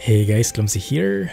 Hey guys, Clumsy here,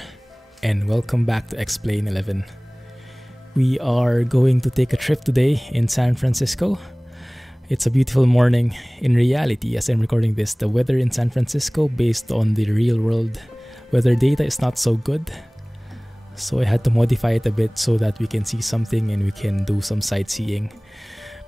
and welcome back to X-Plane 11. We are going to take a trip today in San Francisco. It's a beautiful morning. In reality, as I'm recording this, the weather in San Francisco, based on the real world weather data, is not so good. So I had to modify it a bit so that we can see something and we can do some sightseeing.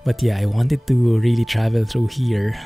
But yeah, I wanted to really travel through here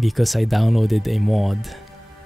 because I downloaded a mod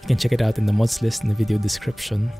you can check it out in the mods list in the video description,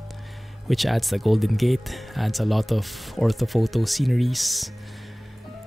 which adds the Golden Gate, adds a lot of orthophoto sceneries,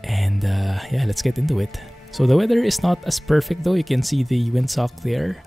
and uh, yeah, let's get into it. So the weather is not as perfect though, you can see the windsock there.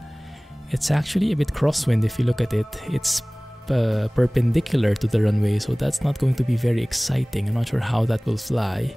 It's actually a bit crosswind if you look at it. It's uh, perpendicular to the runway, so that's not going to be very exciting. I'm not sure how that will fly,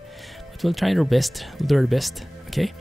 but we'll try our best. We'll do our best, okay?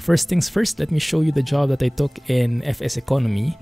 First things first, let me show you the job that I took in FSEconomy.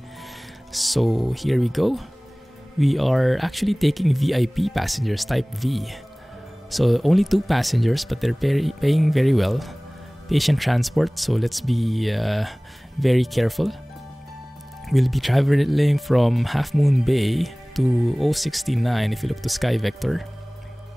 So here we go. We are actually taking VIP passengers type V. So only two passengers, but they're pay paying very well. Patient transport, so let's be uh, very careful. We'll be traveling from Half Moon Bay to 069 if you look to SkyVector.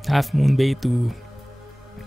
Half Moon Bay to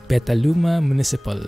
Petaluma Municipal.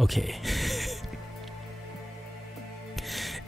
Okay.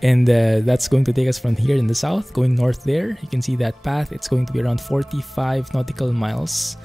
and uh, that's going to take us from here in the south, going north there. You can see that path. It's going to be around 45 nautical miles.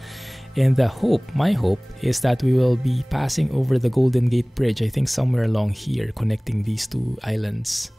And the hope, my hope, is that we will be passing over the Golden Gate Bridge, I think somewhere along here, connecting these two islands.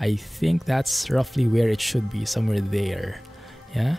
I think that's roughly where it should be, somewhere there. Yeah.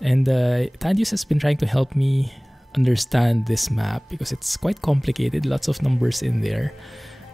And uh, has been trying to help me understand this map because it's quite complicated, lots of numbers in there.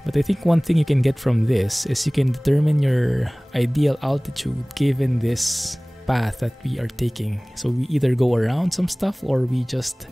But I think one thing you can get from this is you can determine your ideal altitude given this path that we are taking. So we either go around some stuff or we just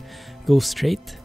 go straight,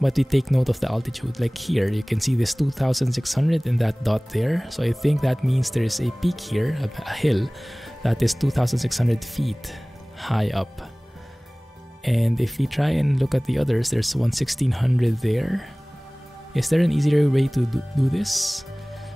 but we take note of the altitude. Like here, you can see this 2600 in that dot there. So I think that means there is a peak here, a, hill, that is 2600 feet high up. And if we try and look at the others, there's one 1600 there. Is there an easier way to do this?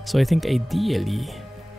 So I think ideally,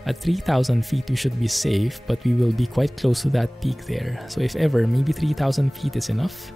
at 3000 feet we should be safe, but we will be quite close to that peak there. So if ever, maybe 3000 feet is enough,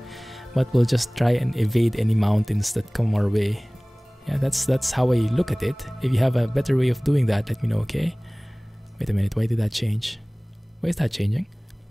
but we'll just try and evade any mountains that come our way. Yeah, that's that's how I look at it. If you have a better way of doing that, let me know, okay? Wait a minute, why did that change? Why is that changing?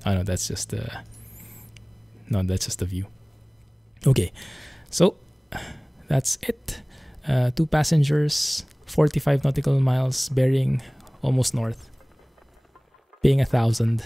Oh no, that's just uh, no, that's just the view. Okay, so that's it. Uh, two passengers, 45 nautical miles, bearing almost north. Paying a thousand.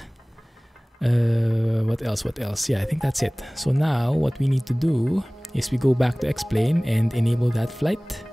Uh, what else? What else? Yeah, I think that's it. So now what we need to do is we go back to X-Plane and enable that flight.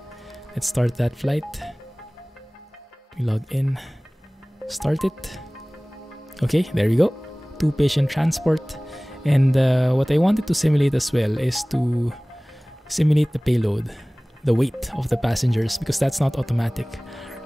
Let's start that flight. We log in. Start it. Okay, there we go. Two patient transport. And uh, what I wanted to simulate as well is to simulate the payload, the weight of the passengers, because that's not automatic.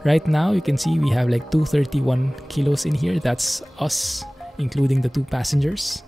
Right now, you can see we have like 231 kilos in here. That's us, including the two passengers.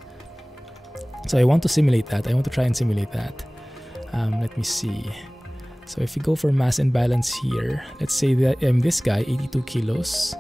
So I want to simulate that. I want to try and simulate that. Um, let me see. So if you go for mass and balance here, let's say that I'm um, this guy, 82 kilos.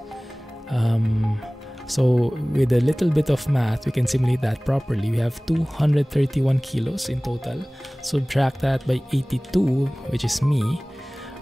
Um, so with a little bit of math, we can simulate that properly. We have 231 kilos in total. Subtract that by 82, which is me.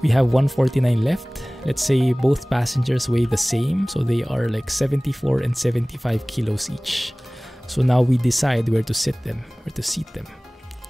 We have 149 left. Let's say both passengers weigh the same. So they are like 74 and 75 kilos each. So now we decide where to sit them, where to seat them.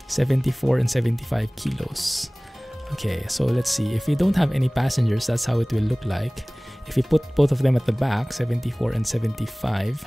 74 and 75 kilos. Okay, so let's see. If we don't have any passengers, that's how it will look like. If we put both of them at the back, 74 and 75,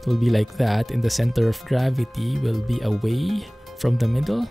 it will be like that. In the center of gravity will be away from the middle.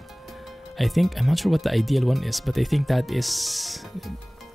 I think, I'm not sure what the ideal one is, but I think that is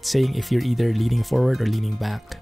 saying if you're either leaning forward or leaning back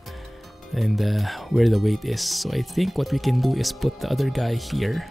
and uh, where the weight is. So I think what we can do is put the other guy here.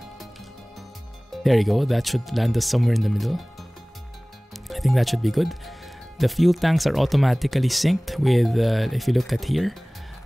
There you go, that should land us somewhere in the middle. I think that should be good. The fuel tanks are automatically synced with, uh, if you look at here,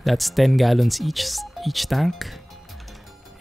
that's 10 gallons each each tank.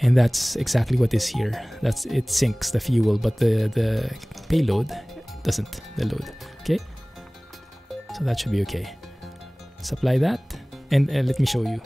And that's exactly what is here. That's It sinks the fuel, but the, the payload doesn't, the load. Okay? So that should be okay. Supply that. And uh, let me show you.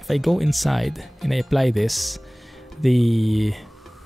if I go inside and I apply this, the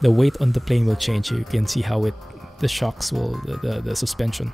the weight on the plane will change. You can see how it the shocks will the, the, the suspension.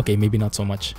Okay, maybe not so much.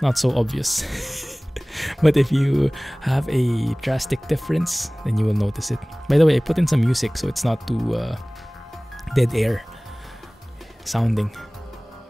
Not so obvious. but if you have a drastic difference, then you will notice it. By the way, I put in some music so it's not too uh, dead air sounding.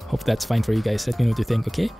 Hope that's fine for you guys. Let me know what you think, okay?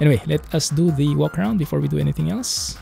Anyway, let us do the walk around before we do anything else.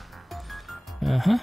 Uh-huh.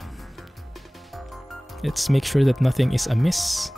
Let's make sure that nothing is amiss.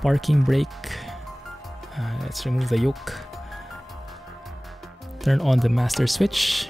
Parking brake. Uh, let's remove the yoke. Turn on the master switch.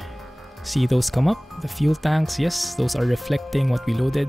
See those come up. The fuel tanks, yes, those are reflecting what we loaded.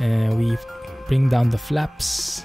Uh, we bring down the flaps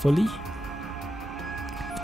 fully.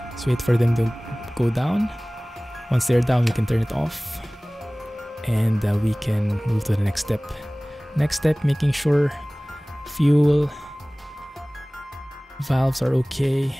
Let's wait for them to go down. Once they're down, we can turn it off and uh, we can move to the next step. Next step, making sure fuel valves are okay.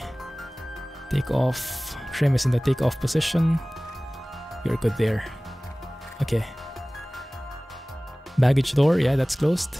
Take off, trim is in the take off position. You're good there. Okay. Baggage door, yeah, that's closed.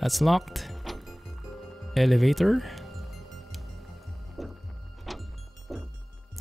That's locked. Elevator.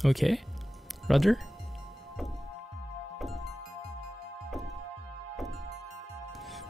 Okay. Rudder.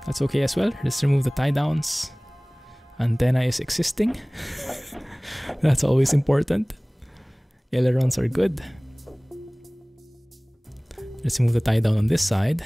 That's okay as well. Let's remove the tie downs. Antenna is existing. That's always important. Ailerons are good. Let's remove the tie down on this side.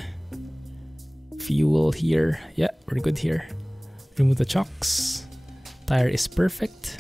Fuel here. Yeah, we're good here. Remove the chocks. Tire is perfect.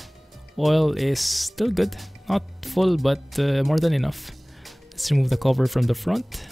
Oil is still good. Not full, but uh, more than enough. Let's remove the cover from the front.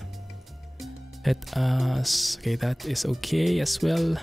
Let us, okay, that is okay as well.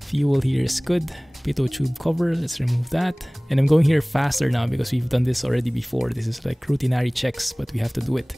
Fuel here is good. Pitot tube cover, let's remove that. And I'm going here faster now because we've done this already before. This is like routinary checks, but we have to do it.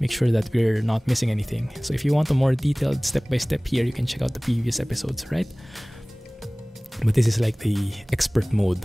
Make sure that we're not missing anything. So if you want a more detailed step-by-step -step here, you can check out the previous episodes, right? But this is like the expert mode.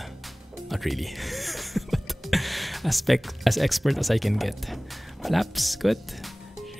Not really. but as, as expert as I can get. Flaps, good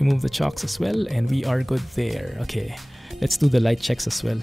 remove the chocks as well and we are good there okay let's do the light checks as well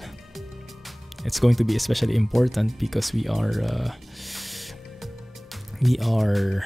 it's going to be especially important because we are uh, we are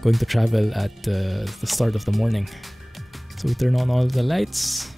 going to travel at uh, the start of the morning. So we turn on all the lights.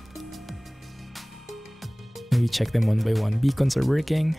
And we check them one by one. Beacons are working.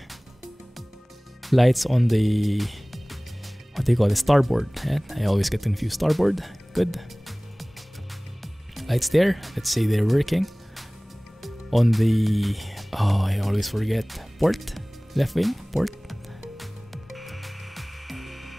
Lights on the what do you call it? Starboard. Eh? i always get confused. Starboard? Good. Lights there. Let's say they're working. On the, oh, I always forget, port, left wing, port.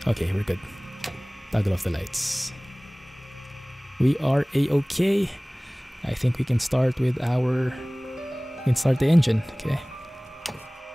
Okay, we're good. Toggle off the lights. We are a-okay. I think we can start with our, we can start the engine, okay.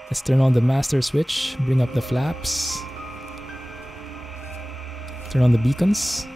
Let's turn on the master switch, bring up the flaps. Turn on the beacons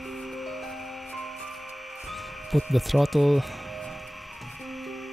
put the throttle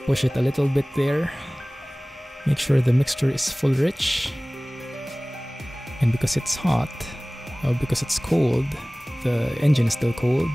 push it a little bit there make sure the mixture is full rich. And because it's hot or because it's cold the engine is still cold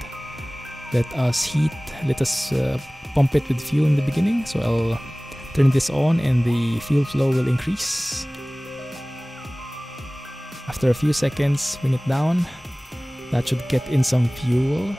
let us heat. Let us uh, pump it with fuel in the beginning. So I'll turn this on and the fuel flow will increase. After a few seconds bring it down. That should get in some fuel.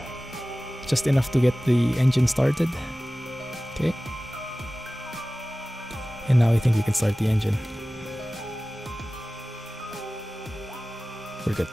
Just enough to get the engine started. And now I think we can start the engine. We're good.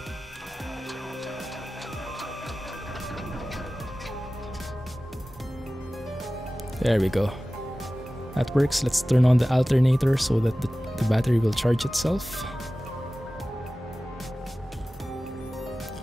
There we go. That works. Let's turn on the alternator so that the, the battery will charge itself.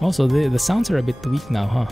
Also, the, the sounds are a bit weak now, huh?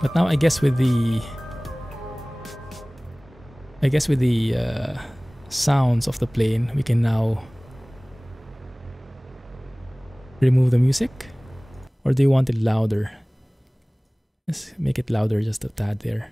But now I guess with the I guess with the uh, sounds of the plane we can now remove the music or do you want it louder? Let's make it louder just a tad there.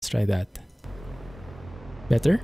Let's try that. Better?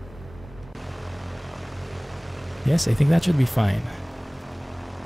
Yes, I think that should be fine.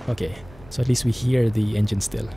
Okay, so at least we hear the engine still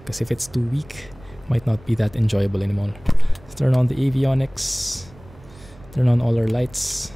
because if it's too weak might not be that enjoyable anymore. Turn on the avionics. Turn on all our lights.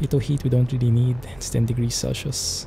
Pitot heat we don't really need. It's 10 degrees Celsius.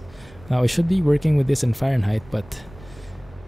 Now I should be working with this in Fahrenheit, but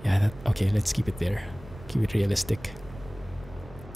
yeah, that, okay, let's keep it there. Keep it realistic.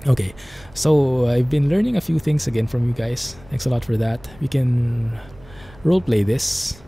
Okay, so I've been learning a few things again from you guys. Thanks a lot for that. We can roleplay this.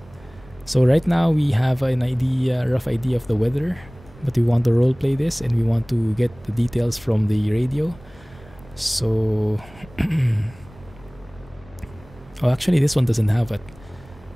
So right now we have an idea, rough idea of the weather, but we want to roleplay this and we want to get the details from the radio. So, oh, actually this one doesn't have it.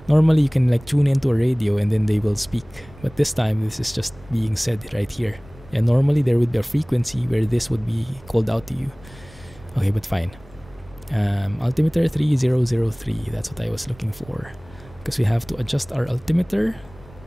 Normally you can like tune into a radio and then they will speak, but this time this is just being said right here. Yeah, normally there would be a frequency where this would be called out to you. Okay, but fine. Um, altimeter 3003, that's what I was looking for. Because we have to adjust our altimeter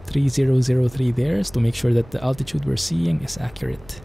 3003 there to make sure that the altitude we're seeing is accurate.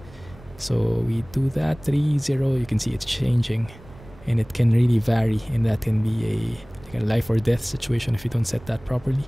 So we do that 30, you can see it's changing and it can really vary and that can be a, like a life or death situation if you don't set that properly.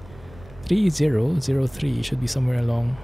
3003 should be somewhere along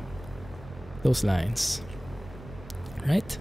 those lines. Right?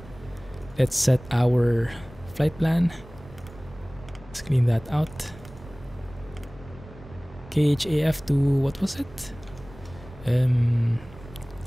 Let's set our flight plan. Let's clean that out. KHAF to what was it um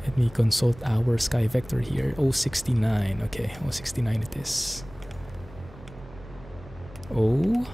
let me consult our sky vector here. 069 okay 069 it is. Oh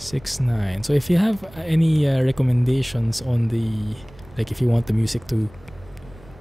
six nine so if you have any uh, recommendations on the like if you want the music to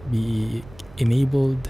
be enabled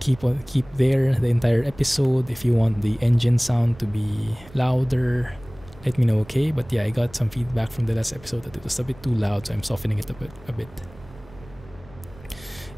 keep on keep there the entire episode if you want the engine sound to be louder let me know okay but yeah i got some feedback from the last episode that it was a bit too loud so i'm softening it a bit a bit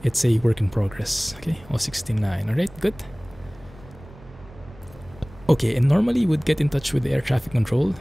it's a work in progress okay oh 69 all right good okay and normally would get in touch with the air traffic control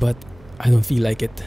but i don't feel like it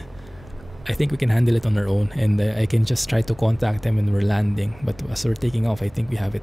I think we can handle it on our own, and uh, I can just try to contact them when we're landing. But as we're taking off, I think we have it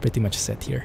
pretty much set here.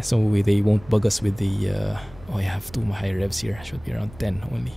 So we, they won't bug us with the. Uh, oh, I have too high revs here. Should be around 10 only.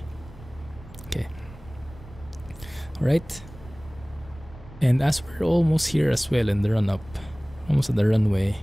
Okay. All right. And as we're almost here as well in the run up, almost at the runway,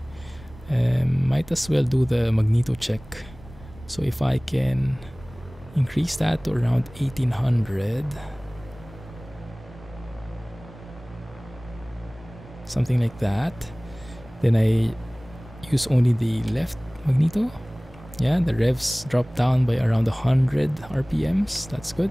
um, might as well do the magneto check. So if I can increase that to around 1800 something like that then I use only the left magneto. Yeah the revs drop down by around 100 rpms that's good.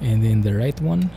And then the right one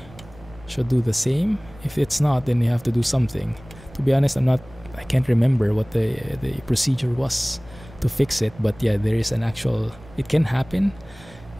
should do the same. If it's not then you have to do something. To be honest I'm not I can't remember what the the procedure was to fix it but yeah there is an actual it can happen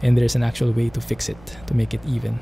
and there's an actual way to fix it to make it even.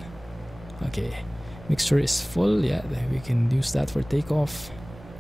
Okay mixture is full. Yeah we can use that for takeoff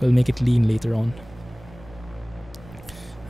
we'll make it lean later on.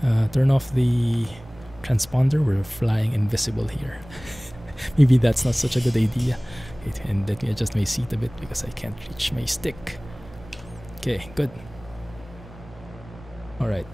Uh, turn off the transponder. We're flying invisible here. Maybe that's not such a good idea. Wait, and let me adjust my seat a bit because I can't reach my stick. Okay good. All right.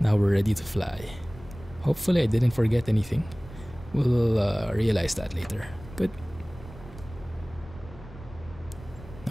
Now we're ready to fly. Hopefully I didn't forget anything. We'll uh, realize that later. Good.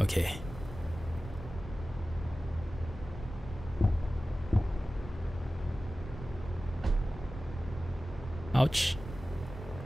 Okay. Ouch.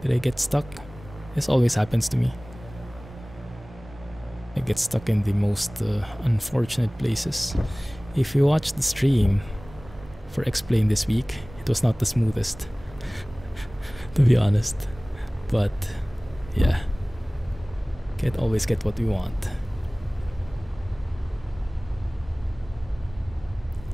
Did I get stuck? This always happens to me. I get stuck in the most uh, unfortunate places. If you watch the stream for X-Plane this week, it was not the smoothest to be honest. But yeah, can't always get what we want.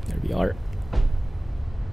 There we are.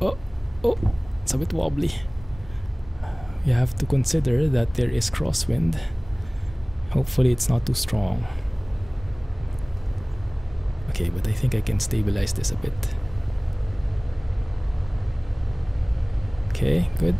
Oh, oh, it's a bit wobbly. We have to consider that there is crosswind. Hopefully it's not too strong. Okay, but I think I can stabilize this a bit. Okay, good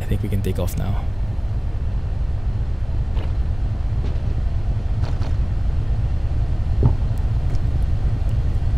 I think we can take off now.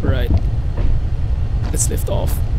Right. Let's lift off.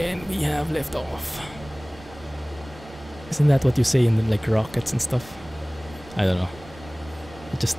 And we have left off. Isn't that what you say in like rockets and stuff? I don't know. It just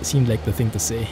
seemed like the thing to say.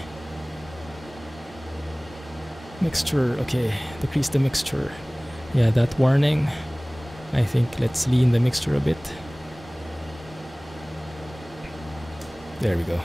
Mixture, okay, decrease the mixture. Yeah, that warning. I think let's lean the mixture a bit. There we go.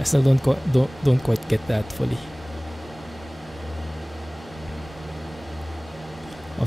I still don't don't don't quite get that fully.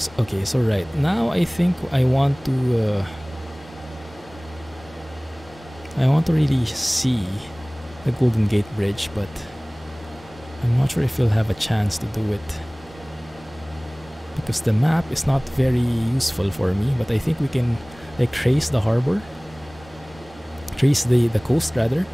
Okay, so right now I think I want to uh, I want to really see the Golden Gate Bridge, but I'm not sure if we'll have a chance to do it because the map is not very useful for me. But I think we can like trace the harbor, trace the the coast rather,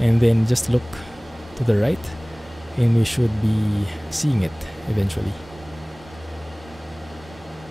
and then just look to the right, and we should be seeing it eventually.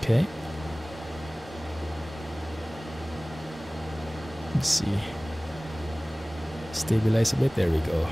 Okay. Let's see. Stabilize a bit. There we go.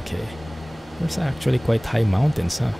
Okay. There's actually quite high mountains, huh?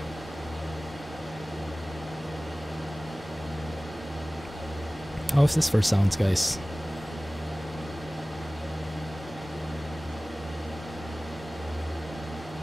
How's this for sounds, guys?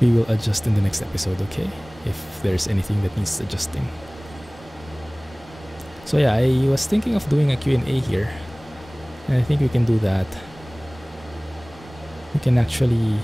We will adjust in the next episode, okay? If there's anything that needs adjusting. So yeah, I was thinking of doing a Q&A here. And I think we can do that. We can actually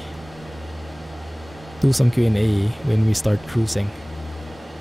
do some Q&A when we start cruising.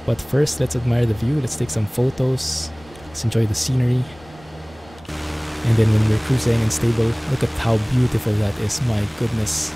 But first, let's admire the view. Let's take some photos. Let's enjoy the scenery. And then when we're cruising and stable, look at how beautiful that is. My goodness.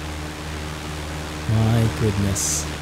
My goodness.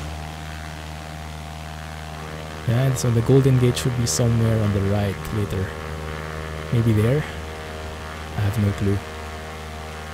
So the Golden Gate should be somewhere on the right later. Maybe there? I have no clue.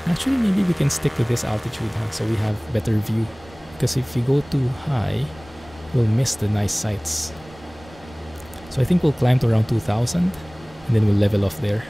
Actually, maybe we can stick to this altitude huh, so we have better view. Because if we go too high, we'll miss the nice sights. So I think we'll climb to around 2000 and then we'll level off there.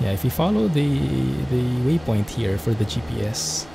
Yeah, if you follow the, the waypoint here for the GPS,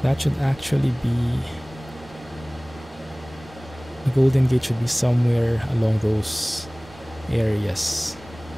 that should actually be Golden Gate should be somewhere along those areas,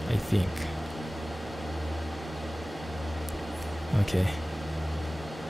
I think. Okay.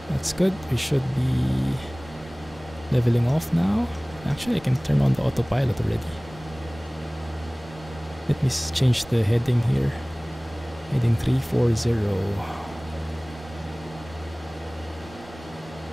That's good. We should be leveling off now. Actually, I can turn on the autopilot already. Let me change the heading here. Heading 340.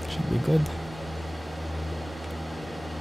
Should be good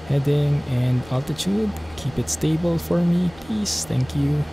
heading and altitude. Keep it stable for me please. Thank you.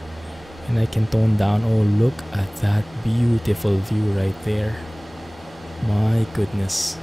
And I can tone down. Oh look at that beautiful view right there. My goodness.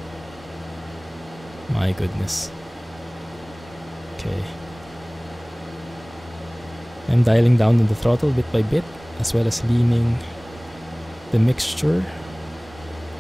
My goodness. Okay. I'm dialing down the throttle bit by bit as well as leaning the mixture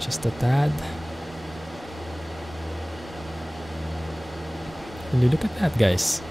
just a tad Look at that guys.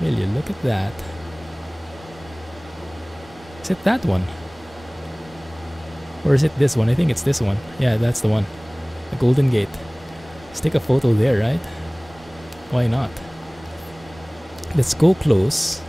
Really look at that. Is it that one? Or is it this one? I think it's this one. Yeah, that's the one. The Golden Gate. Let's take a photo there, right? Why not? Let's go close.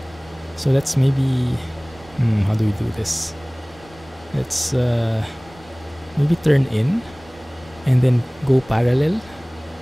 So let's maybe... Hmm, how do we do this? Let's uh, maybe turn in and then go parallel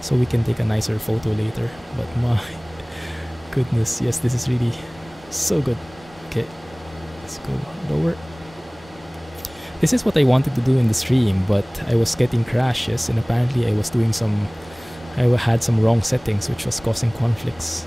so we can take a nicer photo later but my goodness yes this is really so good. Okay let's go lower. This is what I wanted to do in the stream but I was getting crashes and apparently I was doing some I had some wrong settings which was causing conflicts.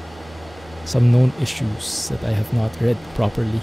Some known issues that I have not read properly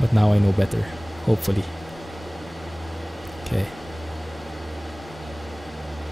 but now I know better hopefully. Okay.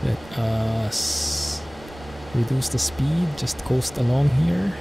Let us reduce the speed, just coast along here.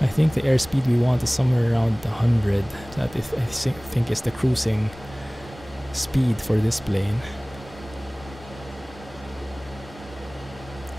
I think the airspeed we want is somewhere around 100. That is, I think is the cruising speed for this plane.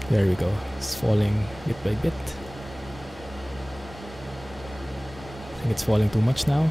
There we go. It's falling bit by bit. I think it's falling too much now.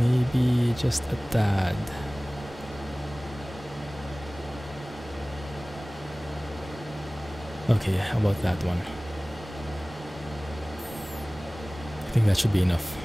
Maybe just a tad. Okay, how about that one? I think that should be enough.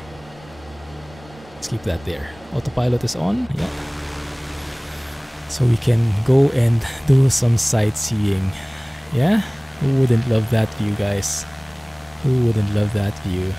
Let's keep that there. Autopilot is on. Yeah. So we can go and do some sightseeing. Yeah? Who wouldn't love that view, guys? Who wouldn't love that view?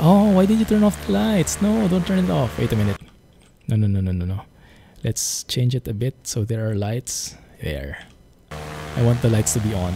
Oh, why did you turn off the lights? No, don't turn it off. Wait a minute. No, no, no, no, no, no. Let's change it a bit so there are lights. There. I want the lights to be on.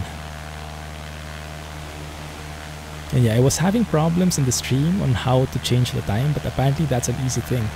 And yeah, I was having problems in the stream on how to change the time, but apparently that's an easy thing.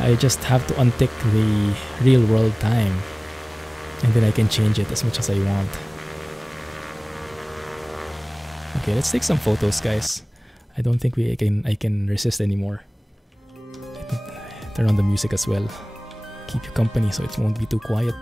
I just have to untick the real world time and then I can change it as much as I want. Okay, let's take some photos guys. I don't think we I can I can resist anymore. Turn on the music as well. Keep you company so it won't be too quiet.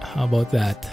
How about that?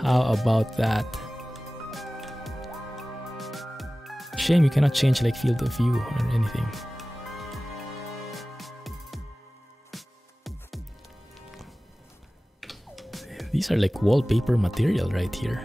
How about that? Shame you cannot change like field of view or anything. These are like wallpaper material right here.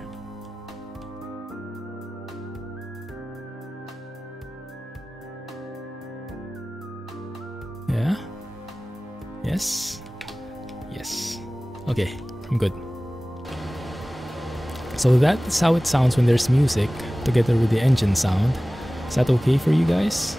Yes? Yes. Okay, I'm good. So that's how it sounds when there's music together with the engine sound. Is that okay for you guys?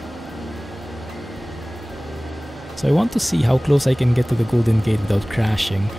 So I want to see how close I can get to the Golden Gate without crashing.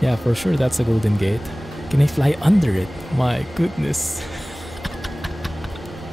Yeah, for sure that's the Golden Gate. Can I fly under it? My goodness.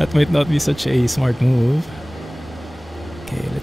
that might not be such a smart move.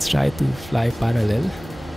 Let's try to fly parallel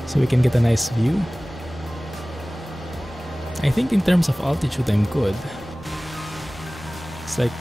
so we can get a nice view. I think in terms of altitude I'm good. It's like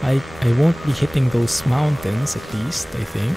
I I won't be hitting those mountains at least, I think.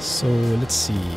So let's see.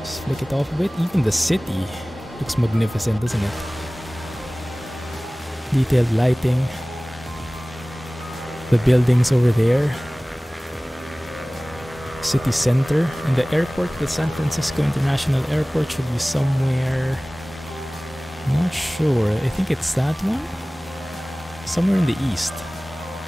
Just flick it off a bit. Even the city looks magnificent, doesn't it? Detailed lighting. The buildings over there. City center. And the airport the San Francisco International Airport should be somewhere. Not sure. I think it's that one? Somewhere in the east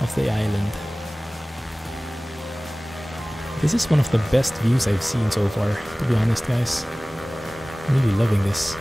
of the island. This is one of the best views I've seen so far to be honest guys. I'm really loving this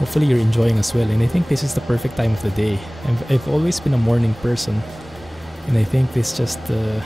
hopefully you're enjoying as well and I think this is the perfect time of the day. I've, I've always been a morning person and I think this just uh,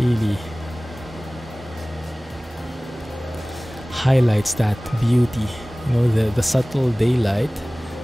really highlights that beauty you know the, the subtle daylight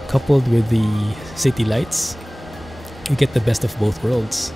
coupled with the city lights. You get the best of both worlds.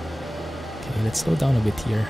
Okay let's slow down a bit here.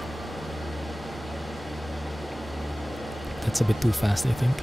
That's a bit too fast I think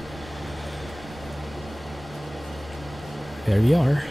there we are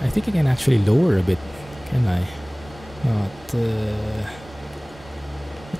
I think I can actually lower a bit can I not uh,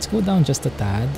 Let's go down just a tad.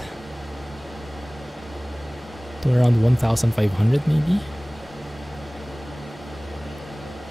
To around 1,500 maybe.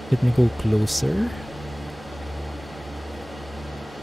Let me go closer.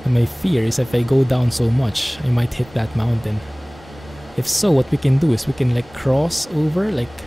And my fear is if I go down so much, I might hit that mountain. If so, what we can do is we can like cross over like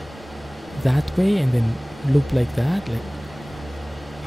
that way and then loop like that. Like,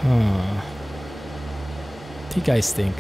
huh. What do you guys think?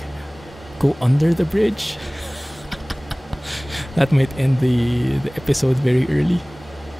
Go under the bridge? that might end the, the episode very early.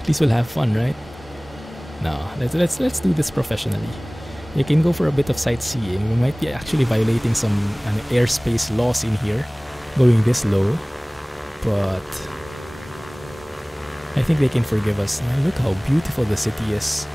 At least we'll have fun, right? No, let's let's let's do this professionally. You can go for a bit of sightseeing. We might be actually violating some an airspace laws in here, going this low, but I think they can forgive us. And look how beautiful the city is.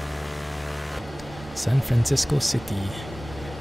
San Francisco City.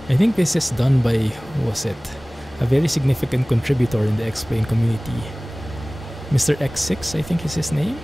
I think this is done by who was it? A very significant contributor in the X-Plane community. Mr. X6, I think is his name.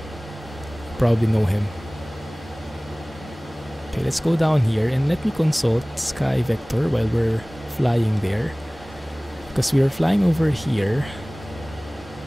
Probably know him. Okay, let's go down here and let me consult SkyVector while we're flying there. Because we are flying over here.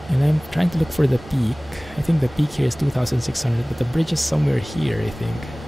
And I'm trying to look for the peak. I think the peak here is 2,600, but the bridge is somewhere here, I think.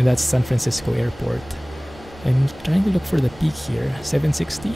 And that's San Francisco Airport. I'm trying to look for the peak here. 760?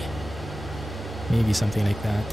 Maybe something like that.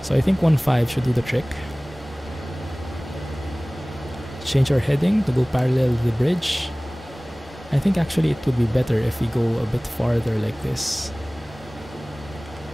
So I think 1.5 should do the trick. Change our heading to go parallel to the bridge. I think actually it would be better if we go a bit farther like this.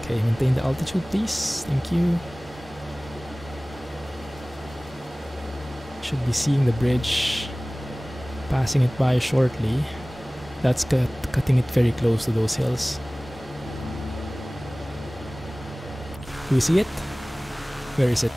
Okay, maintain the altitude please. Thank you. Should be seeing the bridge passing it by shortly. That's cut, cutting it very close to those hills. Do you see it? Where is it?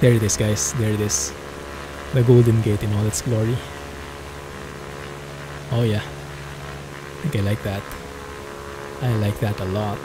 There it is guys, there it is. The Golden Gate in all its glory. Oh yeah. I think I like that. I like that a lot.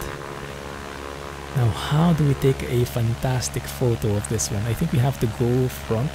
Now how do we take a fantastic photo of this one? I think we have to go front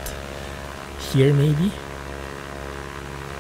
here maybe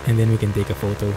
and then we can take a photo.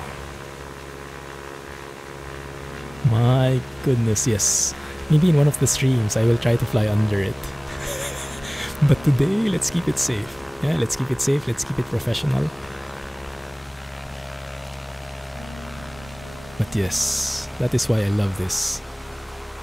My goodness, yes. Maybe in one of the streams I will try to fly under it. but today, let's keep it safe. Yeah, let's keep it safe, let's keep it professional. But yes, that is why I love this.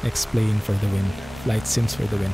X-Plane for the win. Flight sims for the win.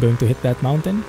Going to hit that mountain?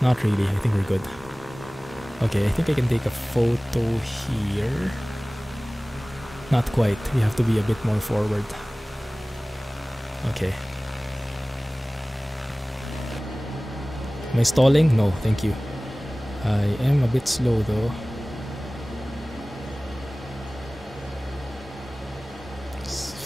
Not really, I think we're good. Okay, I think I can take a photo here. Not quite, we have to be a bit more forward. Okay. Am I stalling? No, thank you. I am a bit slow though.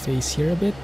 face here a bit.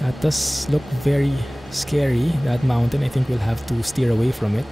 That does look very scary, that mountain. I think we'll have to steer away from it.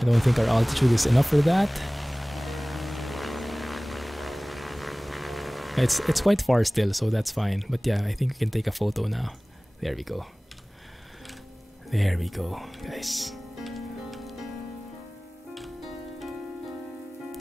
I don't think our altitude is enough for that. It's it's quite far still, so that's fine. But yeah, I think we can take a photo now. There we go. There we go, guys.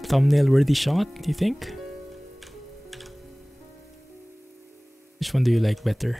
Thumbnail worthy shot, do you think? Which one do you like better?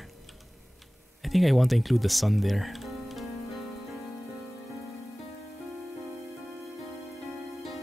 I think I want to include the sun there.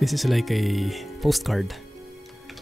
This is like a postcard.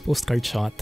Postcard shot.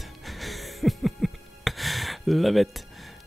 Love it.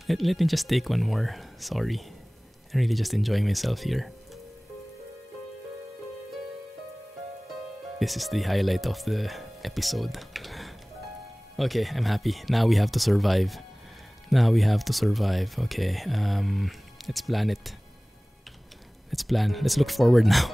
Let, let me just take one more. Sorry. I'm really just enjoying myself here. This is the highlight of the episode. Okay, I'm happy. Now we have to survive. Now we have to survive. Okay, um, let's plan it. Let's plan. Let's look forward now.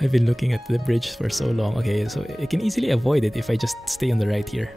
I've been looking at the bridge for so long. Okay, so I can easily avoid it if I just stay on the right here.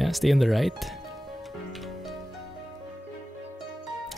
Yeah, stay on the right.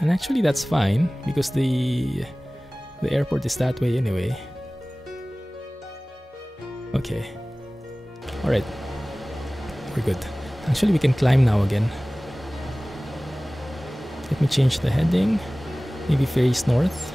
And actually that's fine because the the airport is that way anyway. Okay. Alright. We're good. Actually we can climb now again. Let me change the heading. Maybe face north.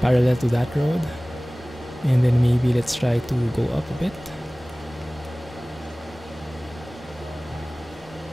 Parallel to that road. And then maybe let's try to go up a bit.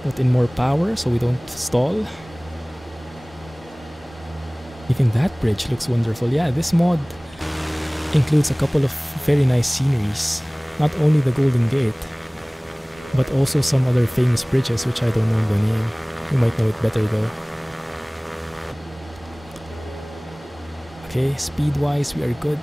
Put in more power so we don't stall. Even that bridge looks wonderful. Yeah, this mod includes a couple of very nice sceneries. Not only the Golden Gate, but also some other famous bridges which I don't know the name. You might know it better though. Okay, speed-wise we are good.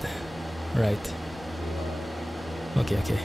Right. Okay, okay.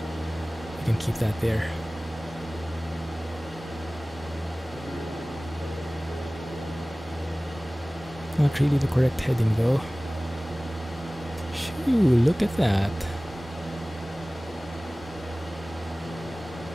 We can keep that there. Not really the correct heading though. Shoo, look at that.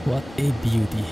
What a beauty.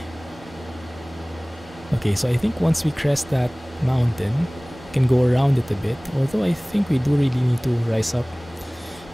Okay, so I think once we crest that mountain, we can go around it a bit. Although I think we do really need to rise up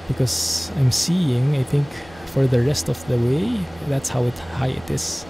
because I'm seeing, I think for the rest of the way, that's how it high it is.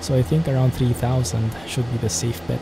So I think around 3000 should be the safe bet.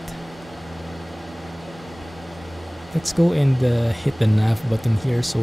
Let's go and uh, hit the nav button here so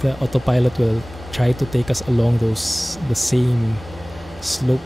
the autopilot will try to take us along those the same slope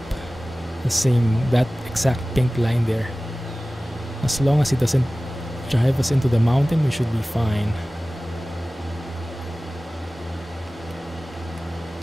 the same that exact pink line there as long as it doesn't drive us into the mountain we should be fine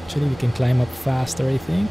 Actually, we can climb up faster, I think.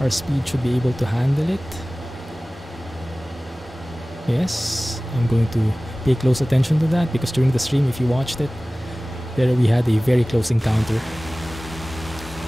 Our speed should be able to handle it. Yes, I'm going to pay close attention to that because during the stream, if you watched it, there we had a very close encounter.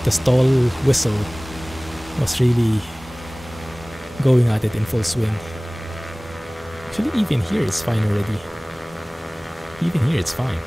The stall whistle was really going at it in full swing. Actually, even here it's fine already. Even here it's fine.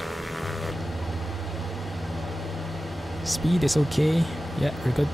Speed is okay. Yeah, we're good.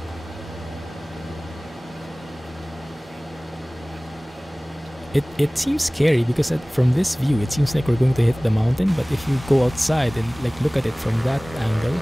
It, it seems scary because at, from this view it seems like we're going to hit the mountain but if you go outside and like look at it from that angle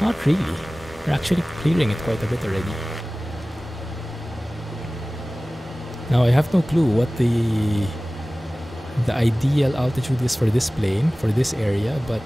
not really. We're actually clearing it quite a bit already. Now I have no clue what the the ideal altitude is for this plane for this area but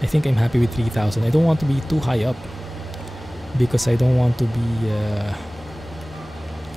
I think I'm happy with 3000 I don't want to be too high up because I don't want to be uh,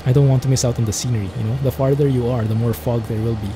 I don't want to miss out on the scenery, you know. The farther you are, the more fog there will be.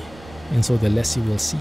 And so the less you will see,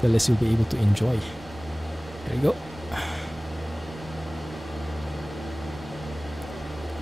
the less you'll be able to enjoy. There you go.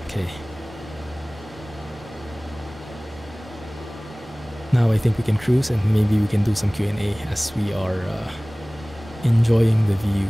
Okay. Now I think we can cruise and maybe we can do some Q&A as we are uh, enjoying the view.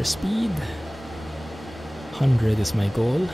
Airspeed 100 is my goal.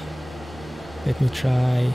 Let me try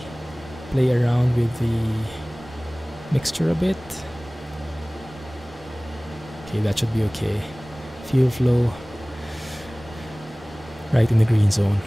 play around with the mixture a bit. Okay that should be okay. Fuel flow right in the green zone.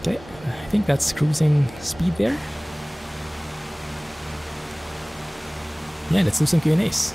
Okay I think that's cruising speed there. Yeah let's do some Q&As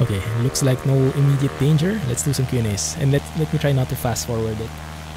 Okay, looks like no immediate danger. Let's do some Q&As. And let, let me try not to fast forward it.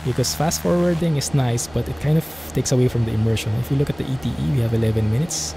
Because fast forwarding is nice, but it kind of takes away from the immersion. If you look at the ETE, we have 11 minutes.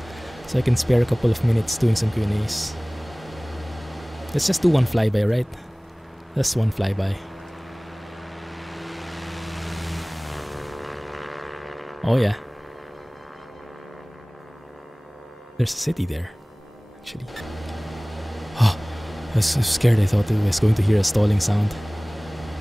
So I can spare a couple of minutes doing some Q&As. Let's just do one flyby, right? Just one flyby. Oh yeah. There's a city there, actually. I was scared I thought I was going to hear a stalling sound.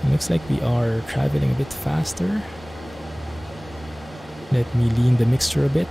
It looks like we are traveling a bit faster. Let me lean the mixture a bit.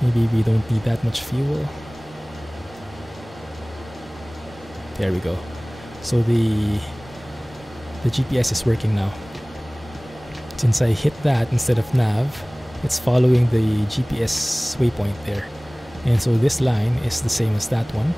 Maybe we don't need that much fuel. There we go. So the the GPS is working now. Since I hit that instead of nav, it's following the GPS waypoint there. And so this line is the same as that one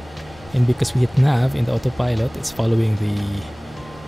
and because we hit nav in the autopilot it's following the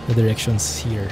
the directions here.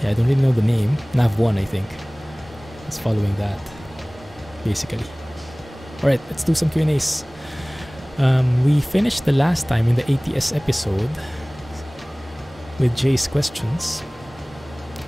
Yeah I don't really know the name. Nav1 I think. It's following that basically. Alright let's do some Q&As. Um, we finished the last time in the ATS episode with Jay's questions.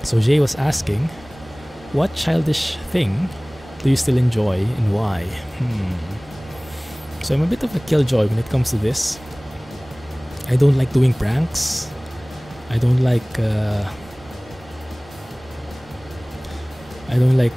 So Jay was asking what childish thing do you still enjoy and why? Hmm so I'm a bit of a killjoy when it comes to this. I don't like doing pranks. I don't like uh, I don't like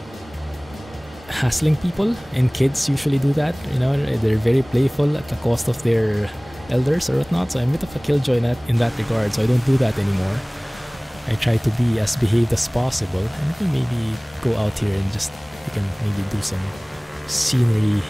hassling people and kids usually do that you know they're very playful at the cost of their elders or whatnot so I'm a bit of a killjoy in that, in that regard so I don't do that anymore I try to be as behaved as possible and maybe go out here and just we can maybe do some scenery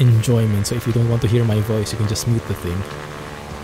enjoyment. So if you don't want to hear my voice, you can just mute the thing.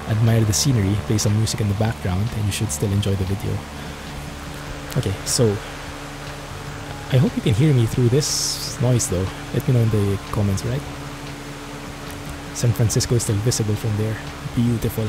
Admire the scenery, play some music in the background, and you should still enjoy the video. Okay, so I hope you can hear me through this noise though. Let me know in the comments, right? San Francisco is still visible from there. Beautiful.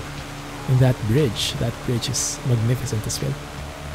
And that bridge, that bridge is magnificent as well.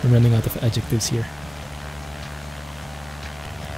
I'm running out of adjectives here.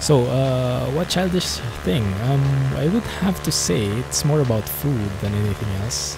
So, uh, what childish thing? Um, I would have to say it's more about food than anything else.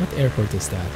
What airport is that?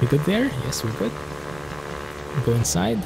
We good there? Yes, we're good. Go inside.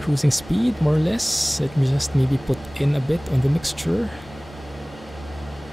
Cruising speed, more or less. Let me just maybe put in a bit on the mixture.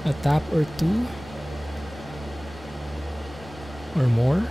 A tap or two. Or more.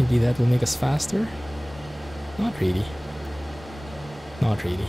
Maybe that will make us faster? Not really. not really.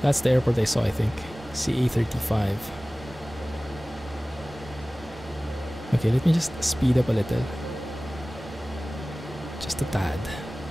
That's the airport I saw, I think. CA35. Okay, let me just speed up a little. Just a tad.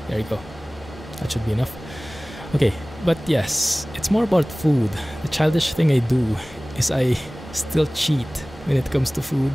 There you go. That should be enough. Okay, but yes, it's more about food. The childish thing I do is I still cheat when it comes to food.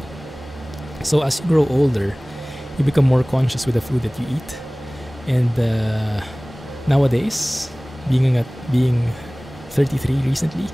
So as you grow older, you become more conscious with the food that you eat. And uh, nowadays, being at being 33 recently,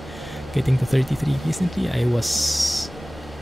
getting to 33 recently, I was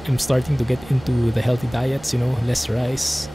I'm starting to get into the healthy diets, you know, less rice,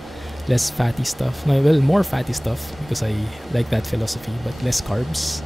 less fatty stuff. Well, more fatty stuff because I like that philosophy, but less carbs,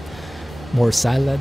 more salad,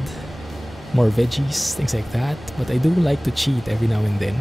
more veggies, things like that. But I do like to cheat every now and then.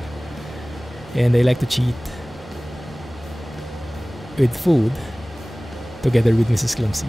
And I like to cheat with food together with Mrs. Clumsy.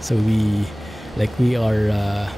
So we, like, we are, uh,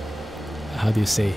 how do you say,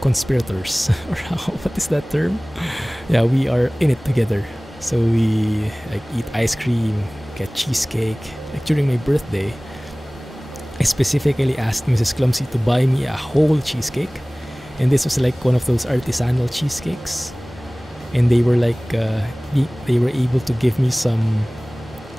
conspirators, or what is that term? Yeah, we are in it together. So we like eat ice cream, get cheesecake. Like during my birthday, I specifically asked Mrs. Clumsy to buy me a whole cheesecake, and this was like one of those artisanal cheesecakes. And they were like, uh, they were able to give me some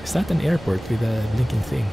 is that an airport with a blinking thing?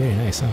Very nice, huh?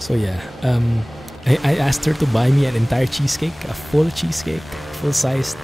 So yeah, um, I, I asked her to buy me an entire cheesecake, a full cheesecake, full sized,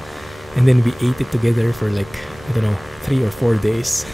and then we ate it together for like I don't know three or four days,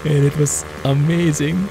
and it was amazing.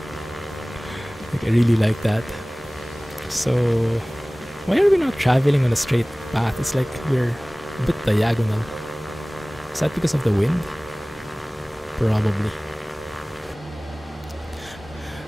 Like I really like that. So why are we not traveling on a straight path? It's like we're a bit diagonal. Is that because of the wind? Probably.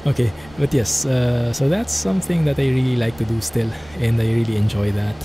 Okay, but yes, uh, so that's something that I really like to do still, and I really enjoy that.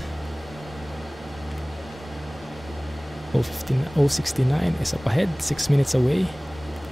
059, 069 is up ahead, 6 minutes away.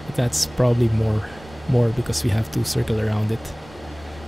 But that's probably more, more because we have to circle around it.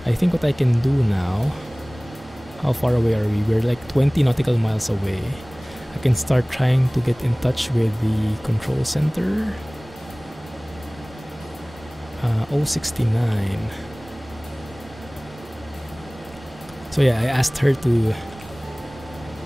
I think what I can do now, how far away are we? We're like 20 nautical miles away. I can start trying to get in touch with the control center. Uh, 069. So yeah, I asked her to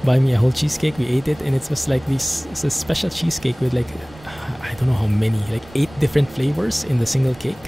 buy me a whole cheesecake. We ate it, and it was like this it's a special cheesecake with like I don't know how many, like eight different flavors in the single cake.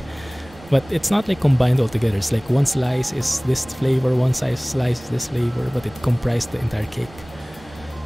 But it's not like combined all together. It's like one slice is this flavor, one size slice is this flavor, but it comprised the entire cake.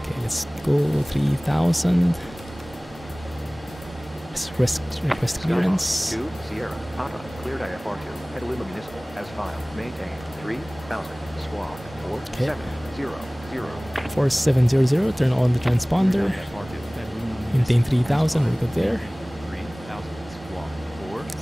Okay, let's go 3000. Request, request clearance. 2 Sierra Papa cleared IFR2 Petaluma Municipal as filed. Maintain 3000 Squawk 4700. 4700, turn on the transponder. Maintain 3000, we're good there.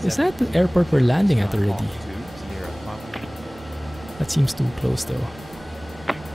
Is that the airport we're landing at already? That seems too close though.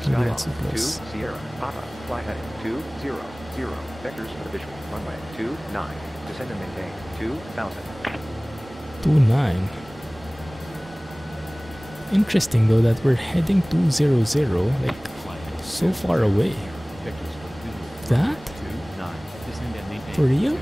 Maybe that's too close. 2 Sierra Papa fly heading 200 vectors for visual runway 29 descend and maintain 2000 29. Interesting though that we're heading 200, like so far away. That? For real?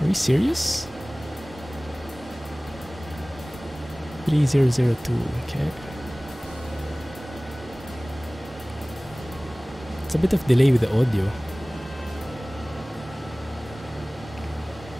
Are you serious? 3002, okay. It's a bit of delay with the audio.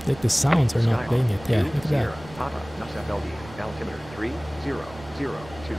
Like the sounds are not playing it. Yeah, 2 look at that. Papa NASA LD altimeter 3002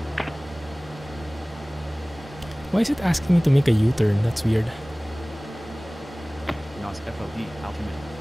Why is it asking me to make a U-turn? That's weird. NOS FOD altimeter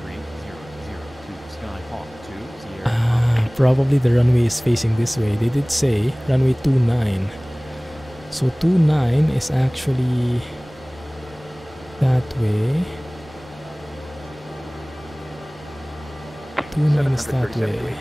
3002 Skyhawk 2 Sierra Ah, probably the runway is facing this way. They did say runway 29. So 29 is actually that way. 29 is that way.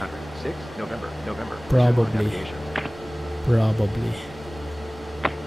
November November Probably. Probably.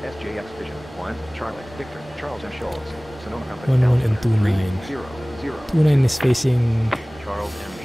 SJX Vision 1 Charlie Victor Charles M. Schulz Sonoma Company One, one, and altimeter two, nine. 300 29 is facing Charles M.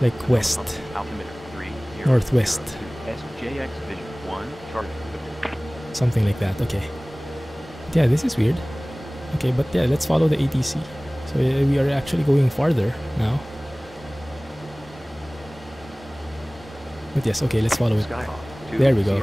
Like west. Company, altimeter 3002 Northwest. SJX Vision 1 Charlie Victor Something like that. Okay. Yeah, this is weird. Okay, but yeah, let's follow the ATC. So uh, we are actually going farther now. But yes, okay, let's follow it. There we go.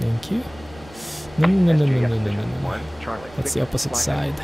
Thank you. No, no, no, no, no, no, no, no. That's the opposite fly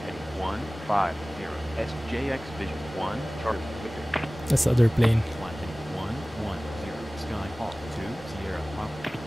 heading. One, five, zero. Flight heading 1, 5, 0. SJX Vision 1, Charlie Victor. That's the other plane. Flight heading 1, 1, 0. Skyhawk 2, Sierra Papa.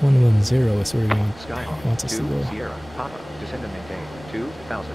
110 is where we want. Skyhawk, wants us to two, go. Sierra, Papa, descend and maintain, two thousand.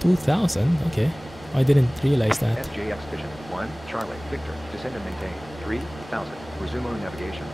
2000? Okay. I didn't realize that. SJX Vision, one, Charlie, Victor, descend and maintain, three thousand. Resume navigation.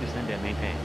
Descend and maintain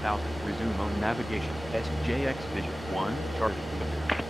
3000. Resume on navigation. SJX Vision 1, Charlie Victor.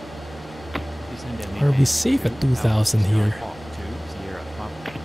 Descend and Are we safe at 2000 here? Skyhawk 2, Sierra Papa.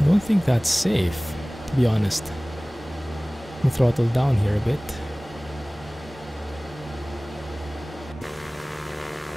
I don't think that's safe, to be honest. Me throttle down here a bit.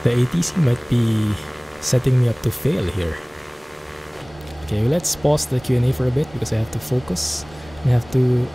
The ATC might be setting me up to fail here. Okay, let's pause the Q&A for a bit because I have to focus. I have to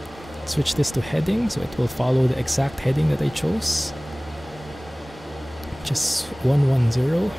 switch this to heading so it will follow the exact heading that I chose. Just 110.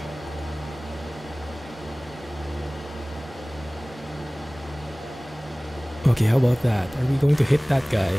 Okay, how about that? Are we going to hit that guy?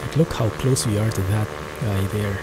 Like, look how close we are to that guy there.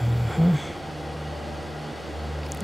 Uh-huh.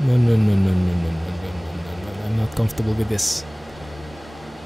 No, no, no, no, no, no, no, no, no, no, no. I'm not comfortable with this.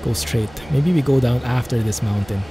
Go straight. Maybe we go down after this mountain,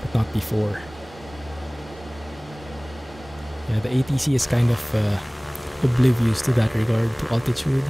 but not before. Yeah, the ATC is kind of uh, oblivious to that regard to altitude.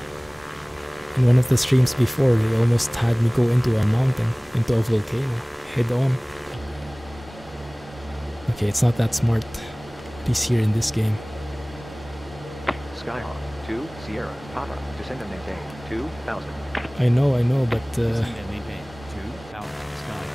In one of the streams before, they almost had me go into a mountain, into a volcano, head on. Okay, it's not that smart, at least here in this game. Skyhawk, two, Sierra, Papa, descend and maintain, two thousand. I know, I know, but uh,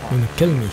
Gonna kill me.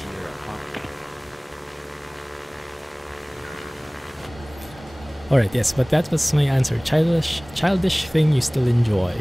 Alright, yes, but that was my answer. Childish childish thing you still enjoy.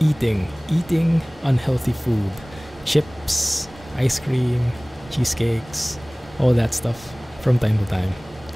Eating. Eating unhealthy food. Chips, ice cream, cheesecakes, all that stuff from time to time.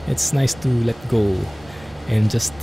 It's nice to let go and just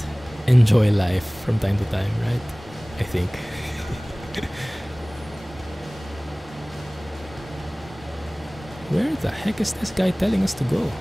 enjoy life from time to time, right? I think. Where the heck is this guy telling us to go?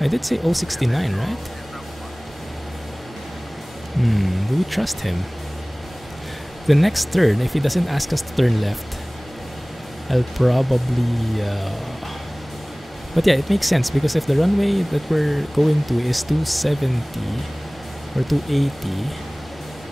I did say 069, right? Hmm, do we trust him? The next turn, if he doesn't ask us to turn left, I'll probably. Uh... But yeah, it makes sense because if the runway that we're going to is 270 or 280,